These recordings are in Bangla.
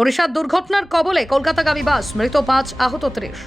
ওড়িশার দুর্ঘটনার কবলে কলকাতাগামী বাস, মৃত পাঁচ আহত ত্রিশ।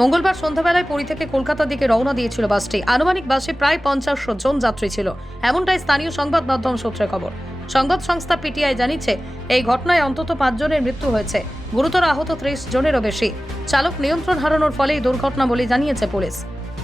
মঙ্গলবার সন্ধ্যাবেলায় পুরী থেকে কলকাতার দিকে রওনা দিয়েছিল বাসটি। আনুমানিক বাসে প্রায় পঞ্চাশ জন যাত্রী ছিল। এমনটাই স্থানীয় সংবাদ মাধ্যম সূত্রে খবর। সংবাদ সংস্থা পিটিআই জানিয়েছে, এই ঘটনায় অন্তত পাঁচজনের মৃত্যু হয়েছে। গুরুতর আহত ত্রিশ জনেরও বেশি। চালক নিয়ন্ত্রণ হারানোর ফলে এই দুর্ঘটনা বলে জানিয়েছে পুলিশ।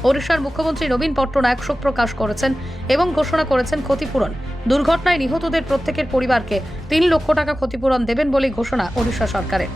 ওড়িশার মুখ্যমন্ত্রী নবীন পট্টনায়ক শোক প্রকাশ করেছেন এবং ঘোষণা করেছেন ক্ষতিপূরণ দুর্ঘটনায় নিহতদের প্রত্যেকের পরিবারকে তিন লক্ষ টাকা ক্ষতিপূরণ দেবেন বলে ঘোষণা ওড়িশা সরকারের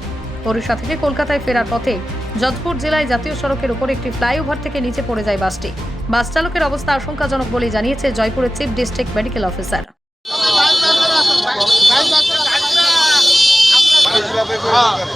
ওড়িশা থেকে কলকাতায় ফেরার পথে যোধপুর জেলায় জাতীয় সড়কের উপর একটি ফ্লাইওভার থেকে নিচে পড়ে যায় বাসটি বাস চালকের অবস্থা আশঙ্কাজনক বলে জানিয়েছে জয়পুরের চিফ ডিস্ট্রিক্ট মেডিকেল অফিসার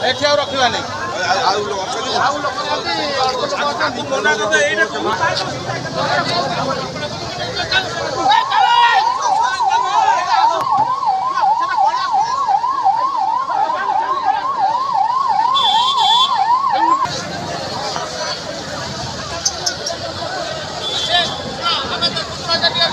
ଏଠି ଆଉ ରଖିବାନି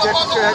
Get your head.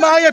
মায়ে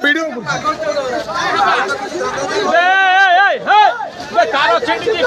তারা ছেড়ে দিই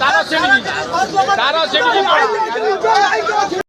তারা ছেড়ে দিই তারা ছেড়ে দিই